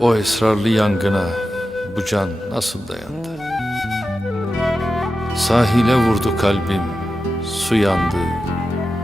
O esrarlı yangına bu can nasıl dayandı? Sahile vurdu kalbim, su yandı,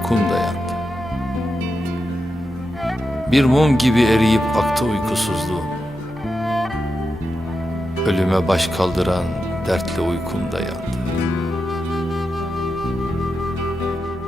kum dayandı. Bir mum gibi eriyip aktı uykusuzluğum. Ölüme baş kaldıran dertli uykum dayandı.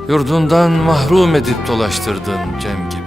Yurdundan mahrum edip dolaştırdın Cem gibi.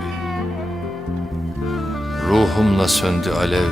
Ruhumla söndü alev,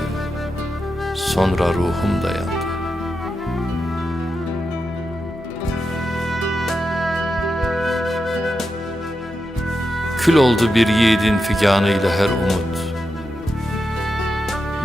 sonra ruhum dayandı. Kül oldu bir yiğidin figanıyla her umut.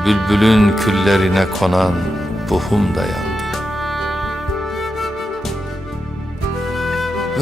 Bülbülün küllerine konan buhum dayandı.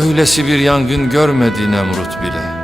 Öylesi bir yangın görmedi Nemrut bile.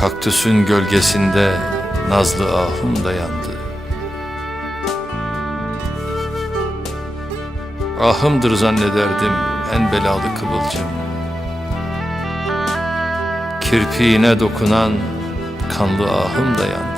Kaktüsün gölgesinde nazlı ahım dayandı. Ahımdır zannederdim en belalı kıvılcım. Kirpiğine dokunan kanlı ahım dayandı.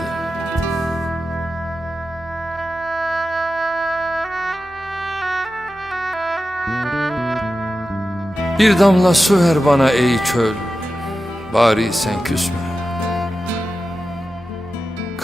Bir damla su ver bana ey çöl, bari sen küsme.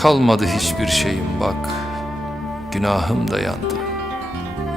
Kalmadı hiçbir şeyim bak, günahım dayandı.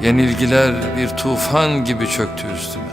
Yenilgiler bir tufan gibi çöktü üstüme.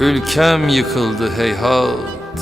Ülkem yıkıldı heyhat,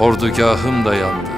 ordugahım dayandı.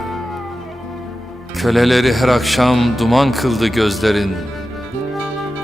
Köleleri her akşam duman kıldı gözlerin,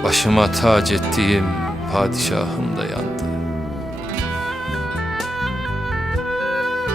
başıma tac ettiğim padişahım dayandı.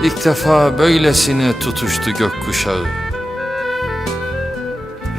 İlk defa böylesine tutuştu gökkuşağı.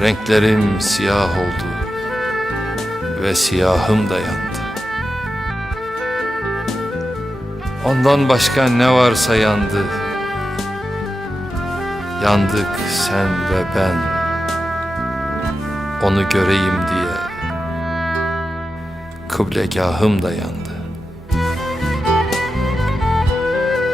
Renklerim siyah oldu ve siyahım dayandı. Ondan başka ne varsa yandı. Yandık sen ve ben. Onu göreyim diye. Kıblegahım da yandı.